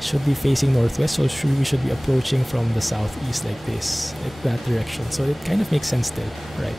should be facing northwest, so we should be approaching from the southeast like this, that direction. So it kind of makes sense still. Right.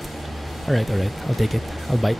Alright, alright, I'll take it. I'll bite.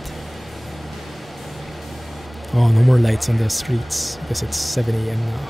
Oh, no more lights on the streets because it's 7 a.m. now.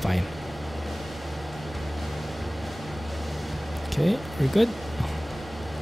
Fine. Okay, we're good.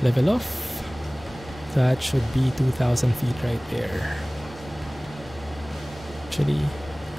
Level off. That should be 2,000 feet right there. Actually,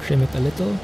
trim it a little.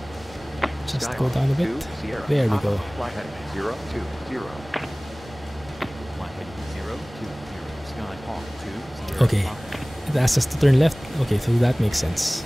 Just go down a bit. There we go. Okay. It asks us to turn left. Okay, so that makes sense.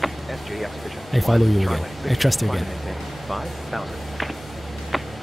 I follow you again. I trust you again. Five thousand.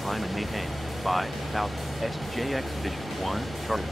Climb and maintain 5000. SJX Vision 1, Charlie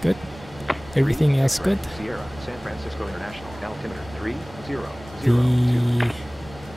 Good. Everything else good. Sierra, San Francisco International, altimeter three zero zero. The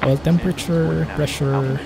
oil temperature, pressure,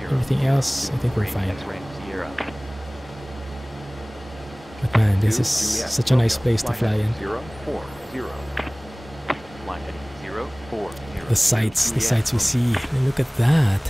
everything else, I think we're fine. X-ray Sierra. But man, this is such a nice place to fly in. Zero four zero. Flight 0, 4, The sights, the sights we see. Mean, look at that.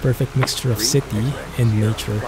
Perfect mixture of city and nature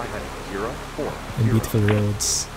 and beautiful roads.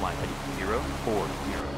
Flight heading 0, 4, 0.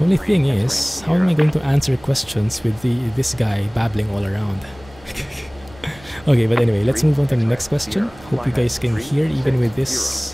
Only thing is, how am I going to answer questions with the this guy babbling all around? okay, but anyway, let's move on to the next question. Hope you guys can hear even with this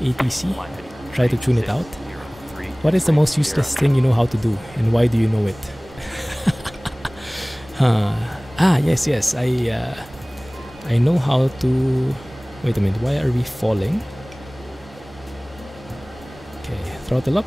ATC. Try to tune it out. What is the most useless thing you know how to do, and why do you know it? Huh. Ah, yes, yes. I uh, I know how to. Wait a minute. Why are we falling? Okay, throttle up.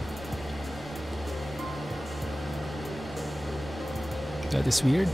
That is weird.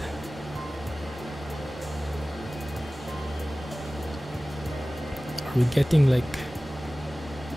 Are we getting like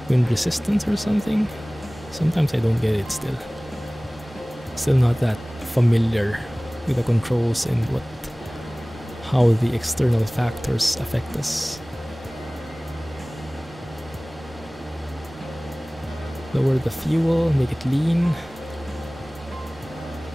wind resistance or something? Sometimes I don't get it still. Still not that familiar with the controls and what how the external factors affect us. Lower the fuel, make it lean.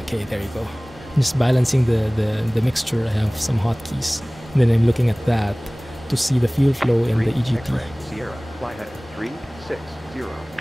Okay, there you go. I'm just balancing the, the, the mixture. I have some hotkeys. And then I'm looking at that to see the fuel flow in the EGT. Sierra, fly 360.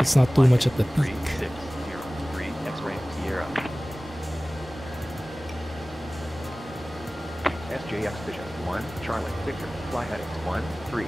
It's not too much at the peak. six, zero, three, X-ray, SJX Vision 1, Charlie, Victor, fly heading 130.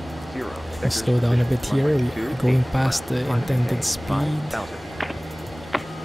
Let's slow down a bit here. We are going past the intended speed. 5000.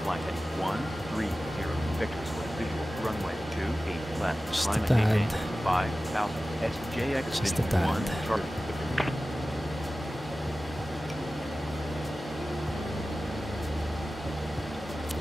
Heading one, three, zero, Victor Square visual, runway two, eight, left, Just a tad. maintain, five thousand, SJX Just a tad. one, Charlie, Victor.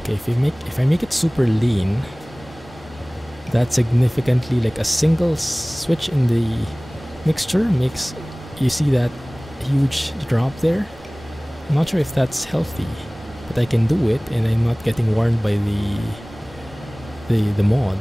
Okay, if you make if I make it super lean, that significantly like a single switch in the mixture makes you see that huge drop there. I'm not sure if that's healthy, but I can do it and I'm not getting warned by the the the mod,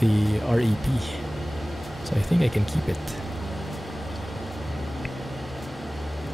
the REP. So I think I can keep it.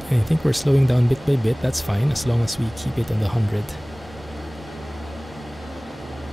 And I think we're slowing down bit by bit. That's fine as long as we keep it on the 100.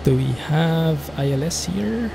Do we have ILS here?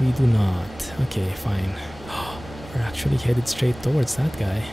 We do not. Okay, fine. We're actually headed straight towards that guy.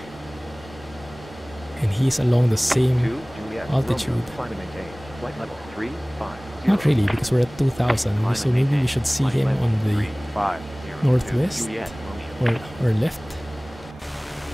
And he's along the same... 2, altitude. Romeo, climb and maintain. Flight level 350. Not really, because we're at 2000. So maybe we should see him on the three, five, zero, two, northwest or, or left.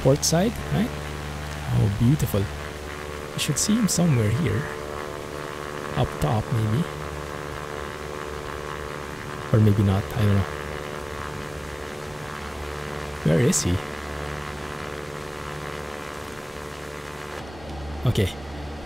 Port side, right? Oh, beautiful. We should see him somewhere here. Up top, maybe. Or maybe not, I don't know. Where is he? Okay.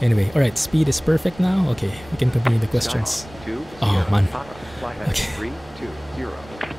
Anyway, alright, speed is perfect now. Okay, we can continue the questions. Oh, Skyhawk 2, Oh, man. Papa, fly heading Okay. 320.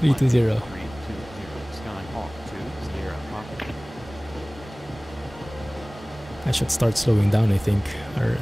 320. Three, two, zero, Skyhawk, two, Sierra, I should start slowing down, I think. Are,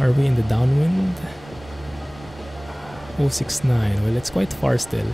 are we in the downwind? 069. Well, it's quite far still.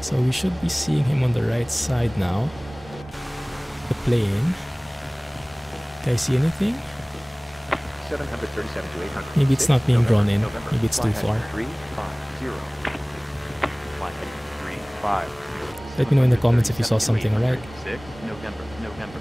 So we should be seeing him on the right side now. The plane. Can I see anything? 737 to 800. Maybe it's not being drawn in. Maybe it's too far. 350. Flight heading three, five, zero, Let me know in the comments if you saw something, alright? 800, Six, November, November.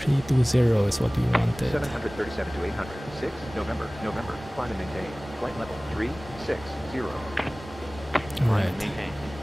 320 is what we wanted. 737 to 800. 6, November, November. Climb and maintain. Flight level 360. Climb Alright.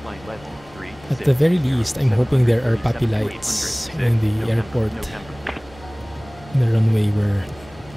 flight level three, At the very least, I'm hoping there are 737 PAPI lights in the airport. November. The runway we're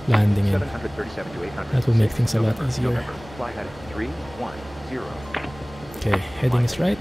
landing in. 737 to 800. That will make things a lot easier. November. Fly heading 310. Okay, heading is right.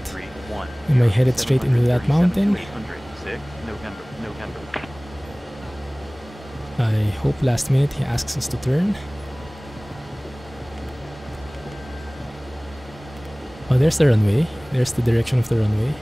Am I headed straight into that 737 mountain? to 800, six, November, November. I hope last minute he asks us to turn. Oh, there's the runway. There's the direction of the runway.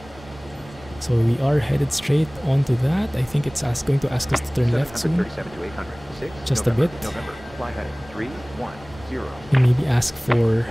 So we are headed straight onto that. I think it's ask, going to ask us to turn left soon. to 800. 6, Just a bit. November. Fly heading 310. And maybe ask for...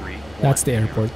Three, That's the airport.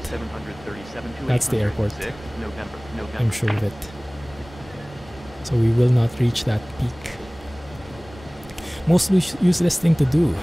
That's the airport. November, November. I'm sure of it. So we will not reach that peak. Most useless thing to do.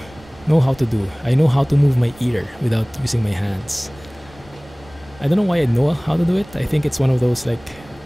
Know how to do. I know how to move my ear without using my hands. I don't know why I know how to do it. I think it's one of those like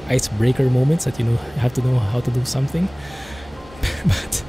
icebreaker moments that you know you have to know how to do something. but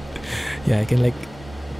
yeah, I can like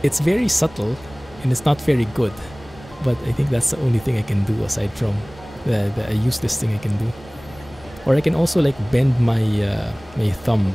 it's very subtle and it's not very good. But I think that's the only thing I can do aside from the, the useless thing I can do or I can also like bend my uh, my thumb.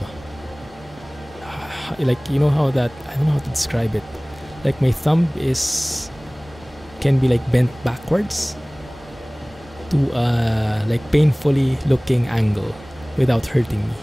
Like you know how that I don't know how to describe it. Like my thumb is can be like bent backwards to a like painfully looking angle without hurting me.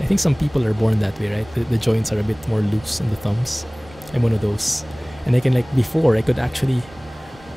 I think some people are born that way, right? The, the joints are a bit more loose in the thumbs. I'm one of those. And I can like before I could actually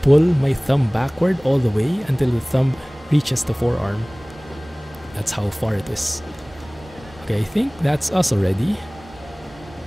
pull my thumb backward all the way until the thumb reaches the forearm. That's how far it is. Okay, I think that's us already.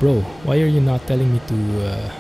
Bro, why are you not telling me to uh,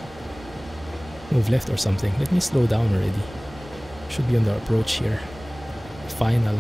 move left or something? Let me slow down already. Should be on the approach here. Final.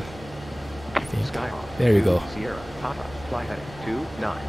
Skyhawk. There you go. Sierra, Papa, fly heading 290.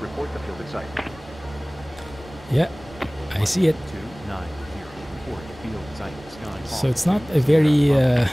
Report the fielded site. Yeah, I see it. Two nine zero. Report field site So it's not a very. Uh,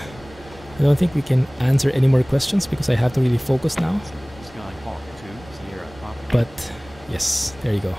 I don't think we can answer any more questions because I have to really focus now. Skyhawk two Sierra But yes, there you go.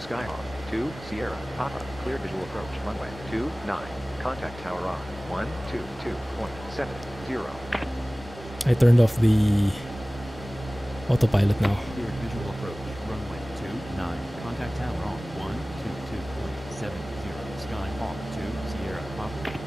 Skyhawk 2, Sierra, Papa, clear visual approach, runway 2 9 contact tower on 122.70. I turned off the autopilot now. Clear visual approach. Runway two nine. Contact tower on one two two point seven zero. Skyhawk two Sierra Papa.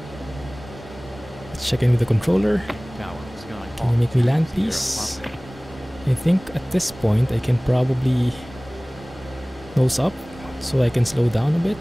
Let's check in with the controller. Tower Skyhawk. Can you make me land, please? I think at this point I can probably nose up so I can slow down a bit.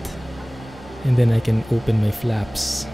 And then I can open my flaps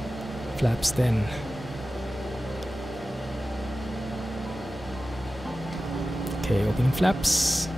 flaps 10 okay opening flaps.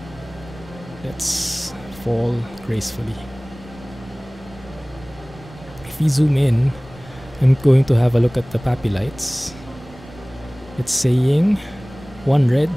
Let's fall gracefully. If we zoom in I'm going to have a look at the PAPI lights. It's saying one red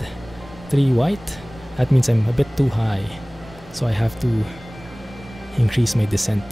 three white. That means I'm a bit too high so I have to increase my descent.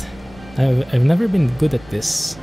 I've, I've never been good at this.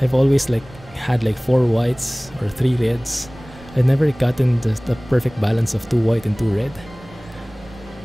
I've always like had like four whites or three reds. I've never gotten the, the perfect balance of two white and two red.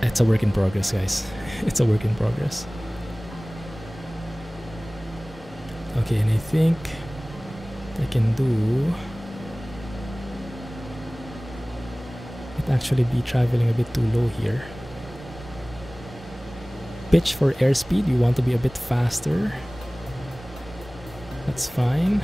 It's a work in progress guys. It's a work in progress. Okay and I think I can do it actually be traveling a bit too low here. Pitch for airspeed. You want to be a bit faster. That's fine.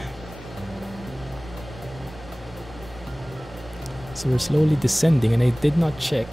So we're slowly descending and I did not check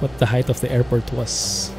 what the height of the airport was.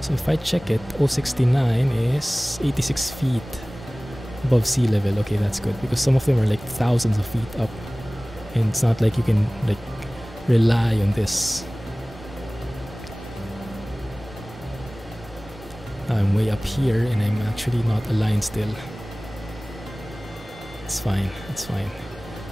So if I check it 069 is 86 feet above sea level. Okay that's good because some of them are like thousands of feet up and it's not like you can like rely on this. I'm way up here and I'm actually not aligned still. It's fine it's fine.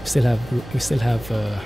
We still have we still have uh,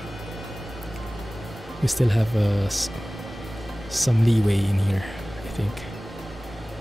we still have uh, some leeway in here I think.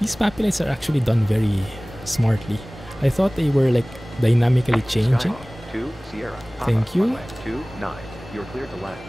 These PAPI lights are actually done very smartly. I thought they were like dynamically changing 2, Sierra, Thank you. runway 29. You're cleared to land.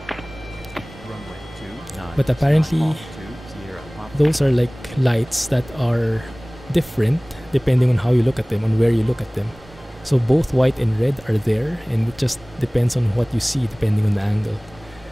Runway two nine. But apparently two those are like lights that are different depending on how you look at them on where you look at them so both white and red are there and it just depends on what you see depending on the angle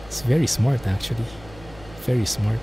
it's very smart actually very smart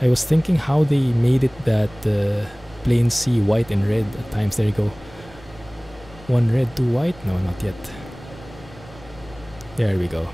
i was thinking how they made it that uh, planes see white and red at times there you go one red two white no not yet there we go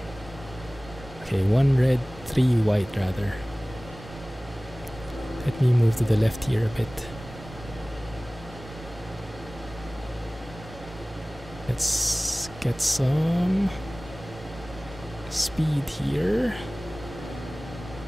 okay one red three white rather let me move to the left here a bit. Let's get some speed here.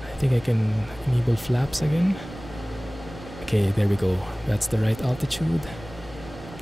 I think I can enable flaps again. Okay, there we go. That's the right altitude.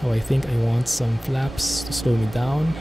Oh, I think I want some flaps to slow me down.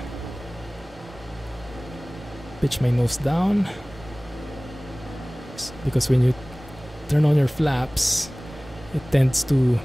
Pitch my nose down. Because when you turn on your flaps, it tends to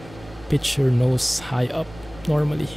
pitch your nose high up normally.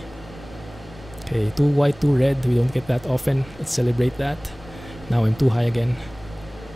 Okay, two white, two red. We don't get that often. Let's celebrate that. Now I'm too high again.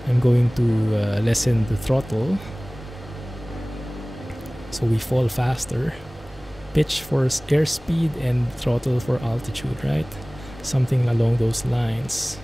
I'm going to uh, lessen the throttle so we fall faster. Pitch for airspeed and throttle for altitude, right? Something along those lines.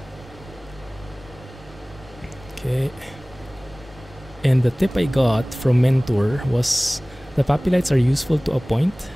Okay. And the tip I got from Mentor was the PAPI lights are useful to a point,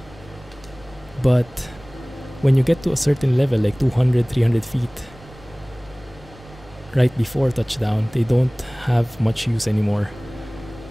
but when you get to a certain level, like 200, 300 feet, right before touchdown, they don't have much use anymore.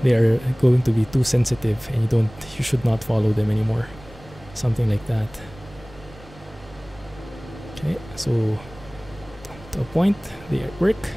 They are going to be too sensitive, and you don't, you should not follow them anymore. Something like that. Okay, so to a point they work,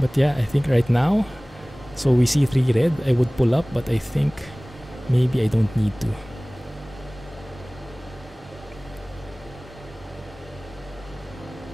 but yeah, I think right now, so we see three red. I would pull up, but I think maybe I don't need to.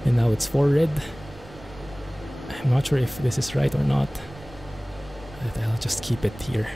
And now it's four red. I'm not sure if this is right or not. But I'll just keep it here.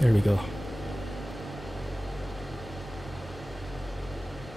There we go.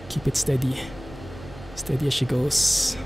Keep it steady. Steady as she goes.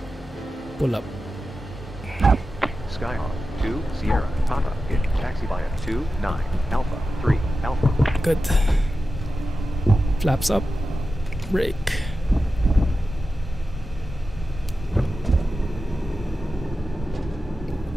Pull up. Skyhawk 2 Sierra Papa in taxi via 2 9 Alpha 3 Alpha. Good. Flaps up. Brake.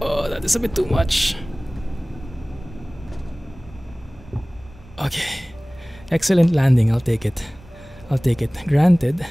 Oh, that is a bit too much. Okay. Excellent landing. I'll take it. I'll take it. Granted,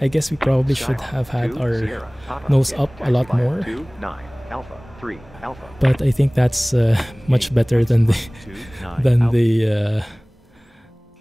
I guess we probably should have had 2 our nose up a lot more. 2 9 Alpha 3 Alpha. but I think that's uh, much better than the than the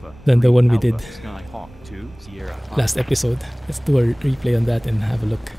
uh, than the one we did Skyhawk 2, Sierra, last episode. Let's do a replay on that and have a look.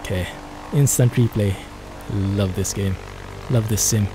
Okay, instant replay. Love this game. Love this sim.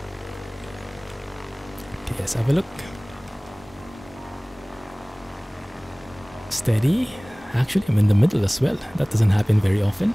Let's have a look. Steady. Actually, I'm in the middle as well. That doesn't happen very often.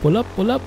Pull up, pull up.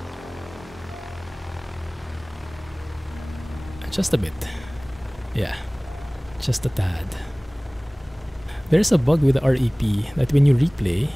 Just a bit. Yeah, just a tad. There's a bug with the REP that when you replay,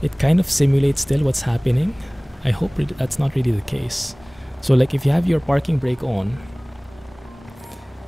it kind of simulates still what's happening. I hope that's not really the case. So, like if you have your parking brake on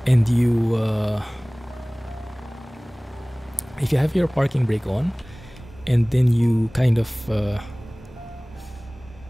and you. Uh, if you have your parking brake on and then you kind of uh,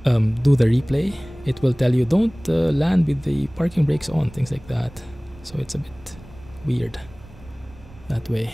um, do the replay, it will tell you don't uh, land with the parking brakes on, things like that. So it's a bit weird that way.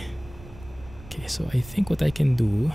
Okay, so I think what I can do,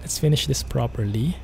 let's finish this properly.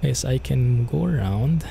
Is I can go around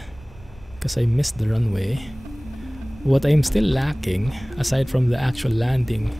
because I missed the runway. What I'm still lacking, aside from the actual landing,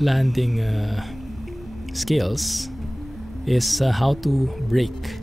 landing uh, skills, is uh, how to brake,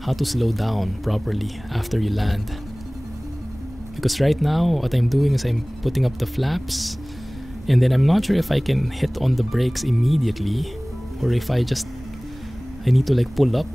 how to slow down properly after you land. Because right now, what I'm doing is I'm putting up the flaps, and then I'm not sure if I can hit on the brakes immediately, or if I just I need to like pull up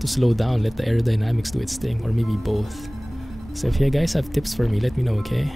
to slow down, let the aerodynamics do its thing, or maybe both. So if you guys have tips for me, let me know, okay?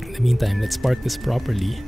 In the meantime, let's park this properly.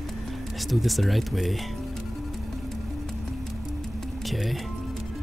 Let's do this the right way. Okay.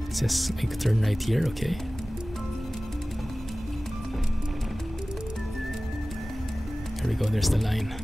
It says make a turn right here, okay. Here we go, there's the line.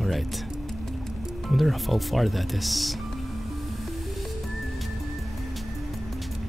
Alright. wonder how far that is.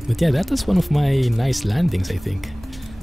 But yeah, that was one of my nice landings, I think.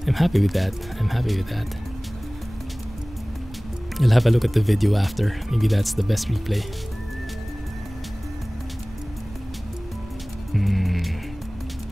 I'm happy with that. I'm happy with that. I'll have a look at the video after. Maybe that's the best replay. Hmm.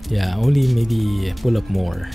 Yeah, only maybe pull up more.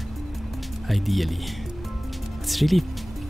Ideally. It's really.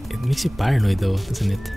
It makes you paranoid though, doesn't it?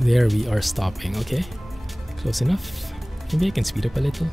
There we are stopping, okay. Close enough. Maybe I can speed up a little.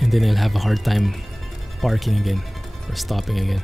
And then I'll have a hard time parking again or stopping again.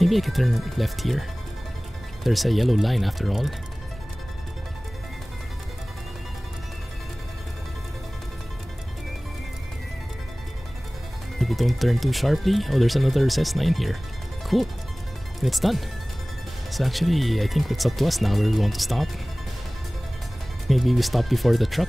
Maybe I can turn left here. There's a yellow line after all. If Maybe don't turn too sharply. Oh, there's another Cessna here. Cool. And it's done. Actually, I think it's up to us now where we want to stop. Maybe we stop before the truck.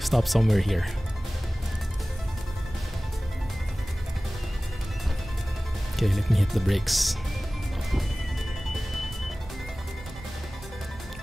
Stop somewhere here. Okay, let me hit the brakes.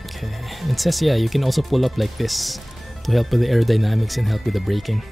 Okay, it says yeah, you can also pull up like this to help with the aerodynamics and help with the braking.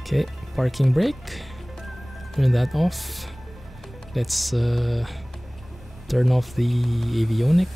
Okay, parking brake. Turn that off. Let's uh, turn off the avionic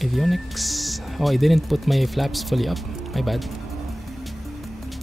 avionics. Oh, I didn't put my flaps fully up. My bad.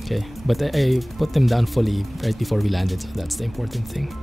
Okay, but I, I put them down fully right before we landed, so that's the important thing.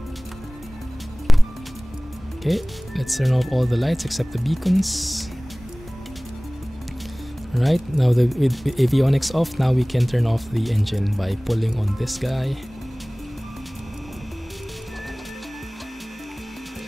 Okay, let's turn off all the lights except the beacons. Right, now the with avionics off, now we can turn off the engine by pulling on this guy.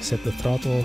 Set the throttle.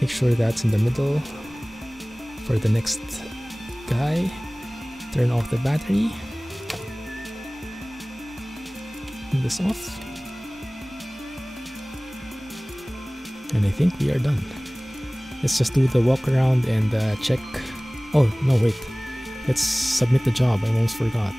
Make sure that's in the middle for the next guy. Turn off the battery. Turn this off. And I think we are done. Let's just do the walk around and uh, check. Oh, no, wait. Let's submit the job. I almost forgot.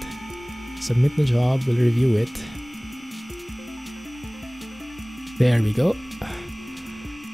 Submit the job, we'll review it. There we go.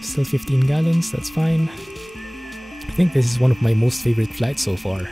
Still 15 gallons, that's fine. I think this is one of my most favorite flights so far.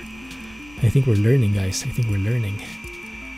I think we're learning, guys. I think we're learning.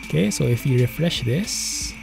Okay, so if you refresh this,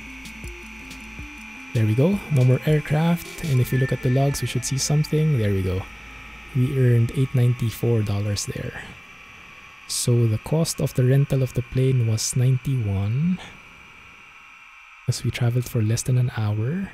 there we go. No more aircraft. And if you look at the logs, we should see something. There we go we earned $894 there. So the cost of the rental of the plane was 91 as we traveled for less than an hour.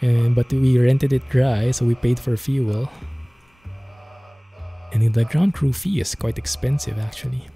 And but we rented it dry, so we paid for fuel. And the ground crew fee is quite expensive actually.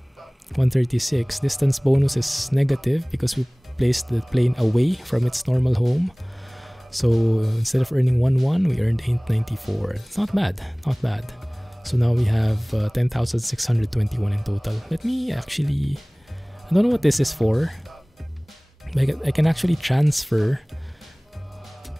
136. Distance bonus is negative because we placed the plane away from its normal home. So instead of earning 1-1, we earned 894. It's not bad, not bad. So now we have uh, 10,621 in total. Let me actually, I don't know what this is for. I can actually transfer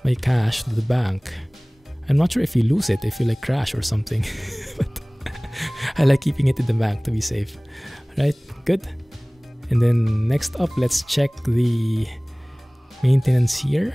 my cash to the bank. I'm not sure if you lose it, if you like crash or something. but I like keeping it in the bank to be safe. Right, good. And then next up, let's check the maintenance here.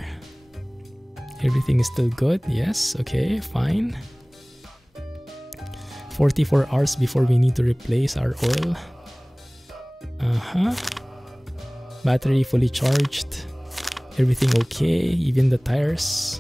Everything is still good. Yes, okay, fine. 44 hours before we need to replace our oil. Uh-huh. Battery fully charged. Everything okay, even the tires.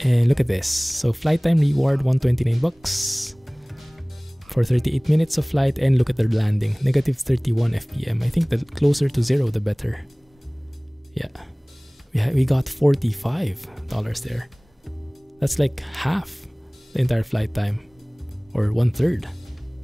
And look at this. So flight time reward 129 bucks for 38 minutes of flight and look at the landing. Negative 31 FPM. I think the closer to zero the better. Yeah we, we got $45 there. That's like half the entire flight time or one third.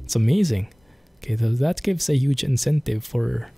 It's amazing. Okay, so that gives a huge incentive for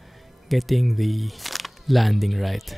getting the landing right.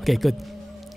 Okay, good.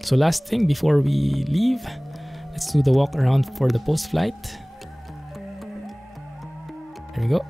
So last thing before we leave, let's do the walk around for the post-flight. There we go.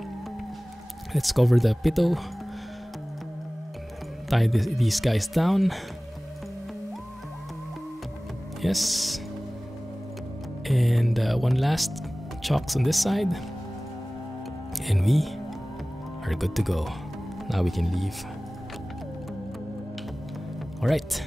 Let's cover the pitot. Tie this, these guys down. Yes. And uh, one last chocks on this side. And we are good to go. Now we can leave. Alright.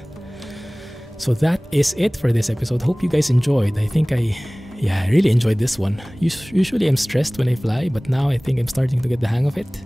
So that is it for this episode. Hope you guys enjoyed. I think I yeah, I really enjoyed this one. Usually I'm stressed when I fly, but now I think I'm starting to get the hang of it.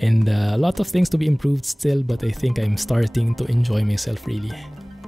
And uh, a lot of things to be improved still, but I think I'm starting to enjoy myself really.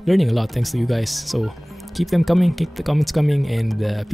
Learning a lot thanks to you guys. So keep them coming, keep the comments coming, and uh,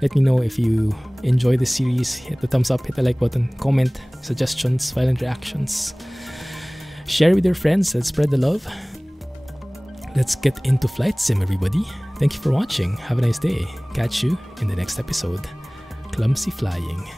let me know if you enjoy this series. Hit the thumbs up, hit the like button, comment, suggestions, violent reactions. Share with your friends, let's spread the love. Let's get into flight sim, everybody. Thank you for watching. Have a nice day. Catch you in the next episode. Clumsy flying.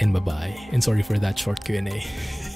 And bye-bye. And sorry for that short Q&A.